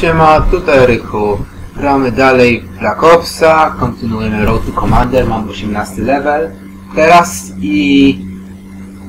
Siema, tutaj Ryku. Gramy dalej w Black Opsa, kontynuujemy Road to Commander, mam 18 level teraz i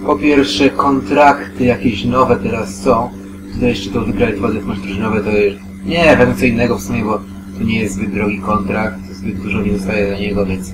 po pierwsze kontrakty jakieś nowe teraz są. Tutaj jeszcze to wygrać dwa masz drużynowe, to już... Nie, będę co innego w sumie, bo to nie jest zbyt drogi kontrakt, zbyt dużo nie dostaję za niego, więc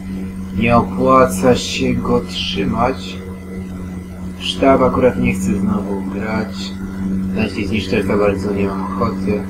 nie opłaca się go trzymać. Sztab akurat nie chce znowu grać. Dać jej zniszczyć za bardzo nie mam ochoty.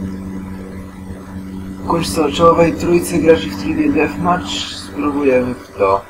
W końcu czołowej trójcy graczy w trybie deathmatch spróbujemy w to.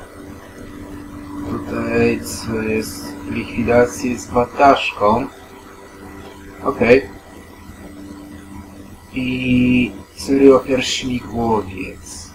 Tutaj co jest likwidacji z wataszką. Okej. I serio ofiar śmigłowiec.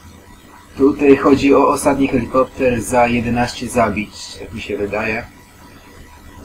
Tutaj chodzi o ostatni helikopter za 11 zabić, jak mi się wydaje.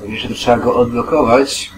Jeszcze to trzeba go odblokować.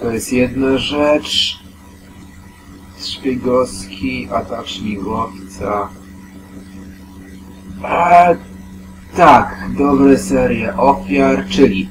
To jest jedna rzecz. Szpiegowski, atak śmigłowca. Tak, dobre serie ofiar, czyli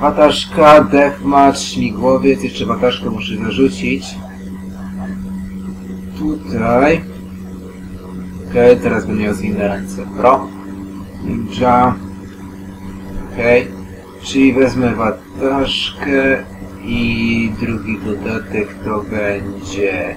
wataszka, deathmatch, śmigłowiec, jeszcze wataszkę muszę zarzucić. Tutaj. Okej, okay, teraz będę miał zwinne ręce. Pro. Ninja. Okej. Okay. Czyli wezmę wataszkę i drugi dodatek to będzie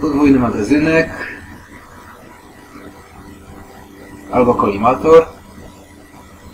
podwójny magazynek albo kolimator.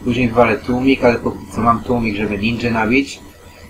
Później walę tłumik, ale póki co mam tłumik, żeby ninja nabić.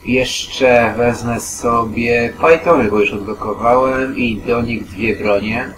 Jeszcze wezmę sobie Pythony, bo już odblokowałem i do nich dwie bronie.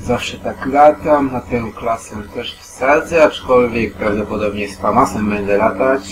Zawsze tak latam, na tę klasę też wsadzę, aczkolwiek prawdopodobnie z Famasem będę latać.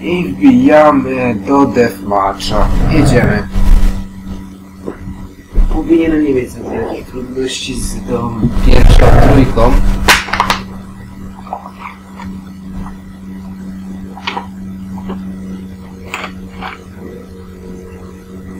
I wbijamy do deathmatcha. Jedziemy. Powinienem nie mieć za wielkich trudności z tą pierwszą trójką.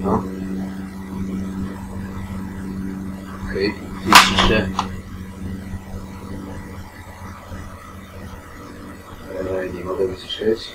No. Okej, okay. ciszę. Eee, nie mogę wyciszyć.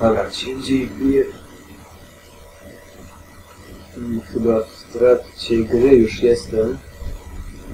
Dobra, gdzie indziej wbiję. Hmm, Chyba w trakcie gry już jestem.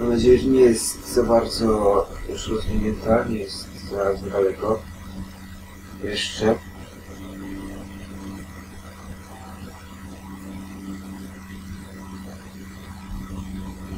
Mam nadzieję, że nie jest za bardzo już rozwinięta, nie jest za daleko. Jeszcze.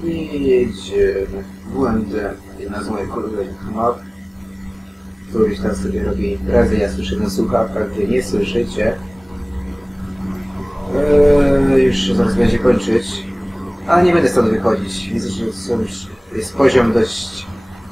I jedziemy. Błędem. Jedna z moich kolejnych map. Któryś tam sobie robi imprezę, ja słyszę na słuchawkach, wy nie słyszycie. Eee, już się zaraz będzie kończyć. Ale nie będę stąd wychodzić. Widzę, że jest poziom dość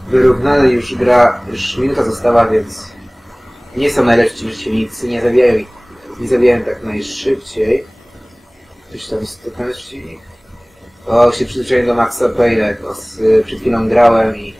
wyrównany, już gra, już minuta została, więc nie są najlepsi przeciwnicy, nie zabijają ich, nie zabijają tak najszybciej. Ktoś tam jest to ten przeciwnik? O, się przyzwyczaiłem do Maxa Payne, z, przed chwilą grałem i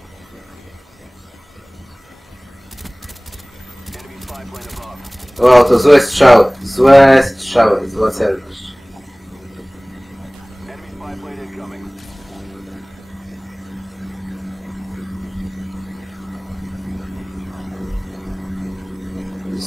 O, to złe strzały. Złe strzały, zła celność.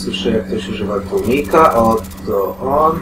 Słyszę jak ktoś używa tłumika. O, to on.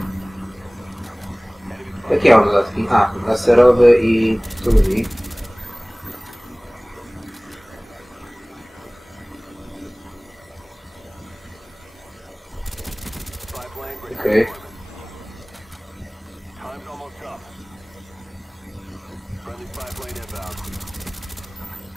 Jakie mam dodatki? A, laserowy i tłumik. Okej. Okay.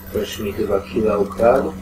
Ktoś mi chyba killa ukradł.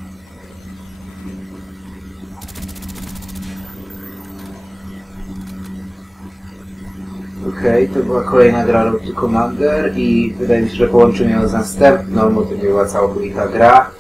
Okej, okay, to była kolejna gra to Commander i wydaje mi się, że połączymy ją z następną, bo to nie była całkowita gra.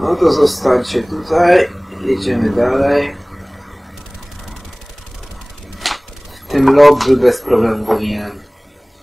No to zostańcie tutaj, jedziemy dalej. tym lobby bez problemu powinien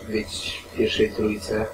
być w pierwszej trójce.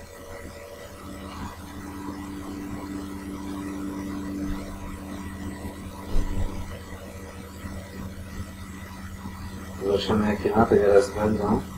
Zobaczymy jakie mapy teraz będą.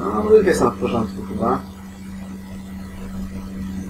No, ludzie są w porządku chyba.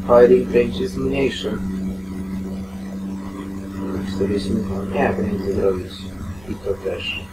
Firing range jest mniejszy. 40 minut. Nie, powinien to zrobić. I to też.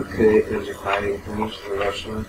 Okej, to będzie to już zobaczmy.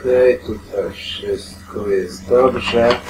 Okej, tutaj wszystko jest dobrze.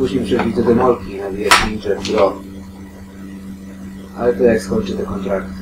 Później przewidzę demolki na DS Ninja Pro. Ale to jak skończę te kontrakty.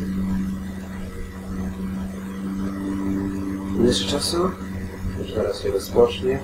Ile jeszcze czasu? Już zaraz się rozpocznie.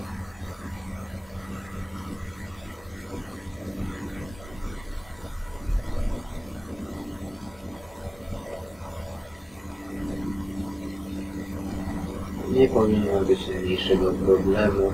Nie powinno być najmniejszego problemu.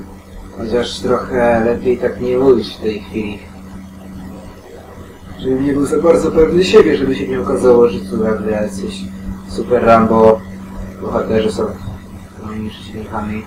Chociaż trochę lepiej tak nie mówić w tej chwili. Żebym nie był za bardzo pewny siebie, żeby się nie okazało, że tu nagle jacyś super Rambo bohaterzy są moimi przeciwnikami.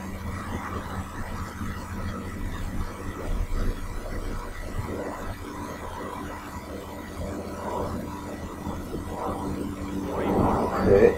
Okej.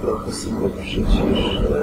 Trochę sobie przyciszę.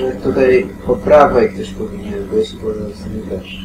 Dobrze. Tutaj po prawej ktoś powinien być, bo sobie też.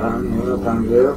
Tam, no tam był.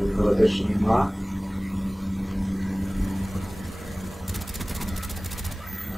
Nikogo też nie ma.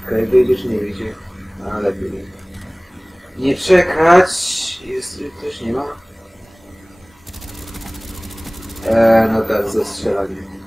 Okej, czy nie wyjdzie? A, lepiej nie. Nie czekać! Jest, ktoś nie ma? Eee, no tak, zastrzelanie.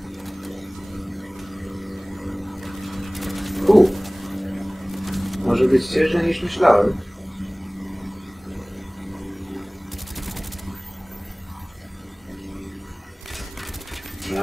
Może być ciężej niż myślałem.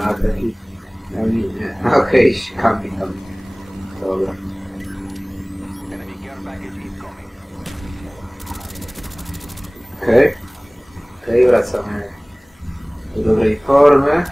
A, taki... No nie. Okej, kampi tam. Dobra. Package incoming. Okej. Okej, wracamy do dobrej formy.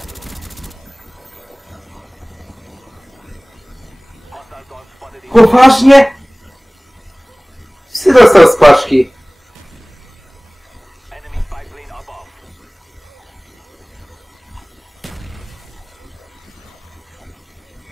Poważnie? Psy dostał z.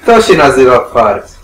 To się nazywa fart.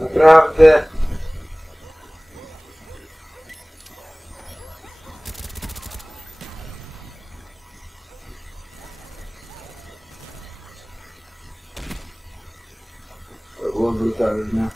Naprawdę. Brutalne.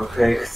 Okej, ch-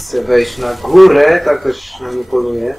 chcę wejść na górę, tak też na mnie poluje.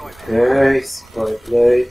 Okej, air.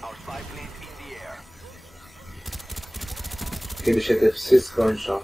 Kiedy się te psy skończą.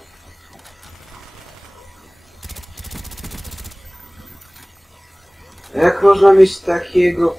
Jak można mieć takiego?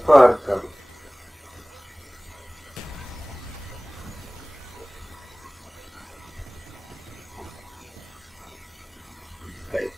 Okej.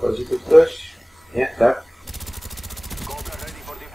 Chodzi tu ktoś? Nie, tak?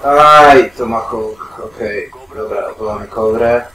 Aj, to ma hołk. Okej, dobra, odwołamy kobrę.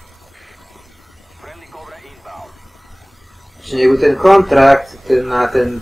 Czy nie był ten kontrakt ten, na ten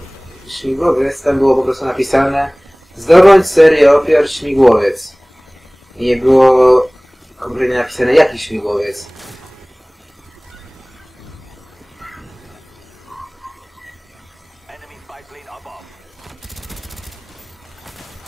śmigłowiec, tam było po prostu napisane zdobądź serię ofiar śmigłowiec. I nie było konkretnie napisane jaki śmigłowiec.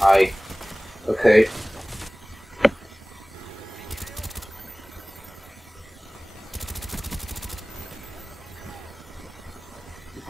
Aj. Okej.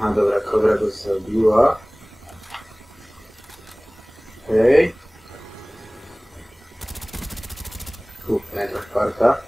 A dobra, kobra go zabiła. Okej. Okay. Tu, jaka czwarta.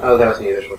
Ale teraz nie wyszło.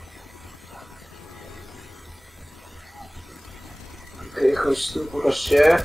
Okej, chodź tu, pokaż się.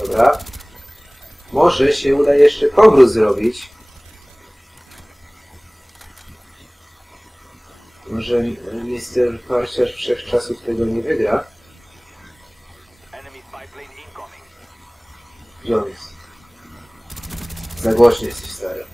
Dobra. Może się uda jeszcze powrót zrobić. Może mister Parciarz Wszechczasów tego nie wygra. Jest? Za głośny jesteś stary.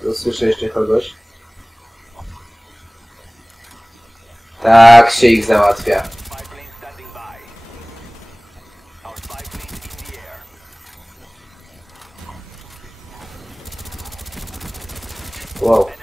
Tu słyszę jeszcze kogoś. Tak się ich załatwia.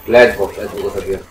Ledwo, ledwo go zabiłem.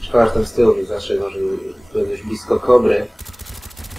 Szkoda, że tam z tyłu nie zaszedł, że byłem dość blisko kobry.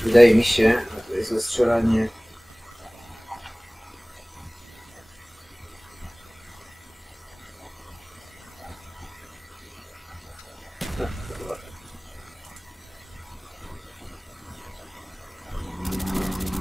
Wydaje mi się, że to jest strzelanie.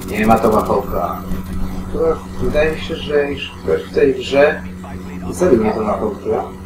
Nie ma to machołka. Wydaje mi się, że już ktoś w tej grze zabił mnie to machołkę.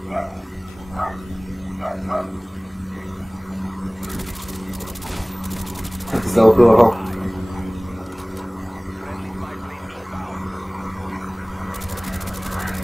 Znowu próbował.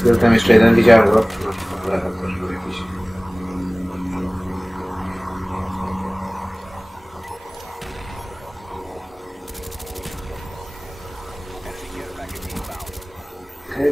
Był tam jeszcze jeden, widziałem go.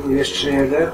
Jeszcze jeden.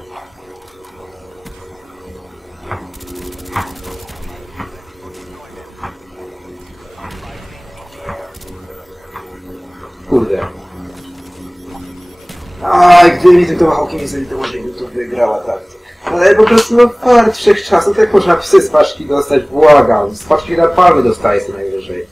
Aj, gdyby mi tym tomahawkiem nie zabito, może bym to wygrała tak. Ale po prostu no fart wszechczasów, tak można psy z paczki dostać, błagam. Z paczki na palmy dostaję co najwyżej.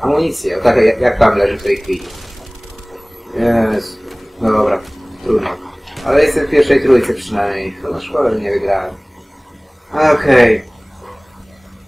Amunicję, o tak jak, jak tam leży w tej chwili. Jest. No dobra, trudno. Ale jestem w pierwszej trójce przynajmniej. No szkoda, że nie wygrałem. Okej.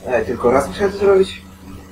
Ej, tylko raz musiałem to zrobić?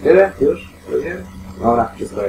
Tyle? Już? Zrobiłem? Dobra, wszystko.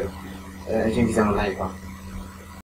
E, dzięki za oglądanie. pa.